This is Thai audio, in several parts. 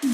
รอ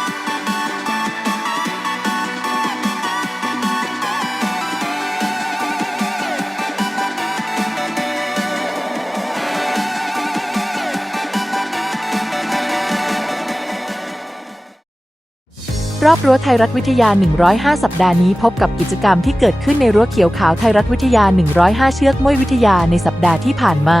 บรั้วไทยรัฐวิทยา 105 สัปดาห์นี้พบกับกิจกรรมที่เกิดขึ้นในรั้วเขียวขาวไทยรัฐวิทยา 105 เชือกมวยวิทยาในสัปดาห์ที่ผ่านมา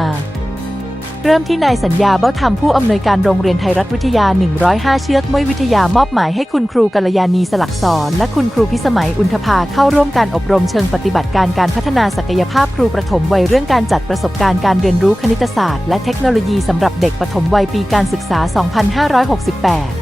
เริ่มที่นายสัญญาเบ้าธรรมผู้อำนวยการโรงเรียนไทยรัฐวิทยา 105 เชือกมวยวิทยามอบหมายให้คุณครูกัลยาณีสลักสอนและคุณครูพิสมัยอุนทภาเข้าร่วมการอบรมเชิงปฏิบัติการการพัฒนาศักยภาพครูประถมวัยเรื่องการจัดประสบการณ์การเรียนรู้คณิตศาสตร์และเทคโนโลยีสำหรับเด็กประถมวัยปีการศึกษา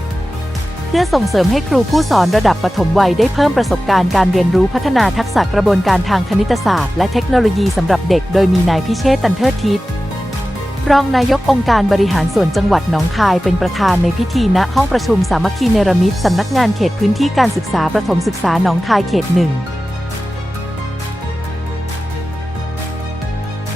2568เพื่อส่งเสริมให้ครูผู้สอนระดับปฐมวัยได้เพิ่มประสบการณ์การเรียนรู้พัฒนาทักษะกระบวนการทางคณิตศาสตร์และเทคโนโลยีสำหรับเด็ก โดยมีนายพิเชษตันเทิดทิศ รองนายกองค์การบริหารส่วนจังหวัดหนองคายเป็นประธานในพิธีณห้องประชุมสามัคคีเนรมิตสำนักงานเขตพื้นที่การศึกษาประถมศึกษาหนองคายเขตหนึ่ง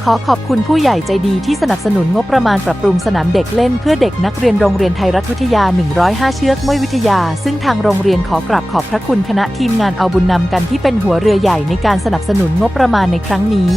ขอขอบคุณผู้ใหญ่ใจดีที่สนับสนุนงบประมาณปรับปรุงสนามเด็กเล่นเพื่อเด็กนักเรียนโรงเรียนไทยรัฐวิทยา 105 เชือกมวยวิทยา ซึ่งทางโรงเรียนขอกราบขอบพระคุณคณะทีมงานเอาบุญนำกันที่เป็นหัวเรือใหญ่ในการสนับสนุนงบประมาณในครั้งนี้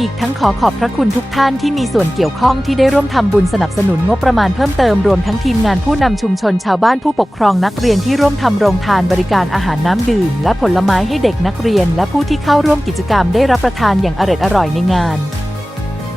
อีกทั้งขอขอบพระคุณทุกท่านที่มีส่วนเกี่ยวข้องที่ได้ร่วมทำบุญสนับสนุนงบประมาณเพิ่มเติมรวมทั้งทีมงานผู้นำชุมชนชาวบ้านผู้ปกครองนักเรียนที่ร่วมทำโรงทานบริการอาหารน้ำดื่ม และผลไม้ให้เด็กนักเรียน และผู้ที่เข้าร่วมกิจกรรมได้รับประทานอย่างอร่อยอร่อยในงาน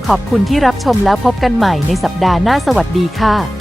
ขอบคุณที่รับชมแล้วพบกันใหม่ในสัปดาห์หน้าสวัสดีค่ะ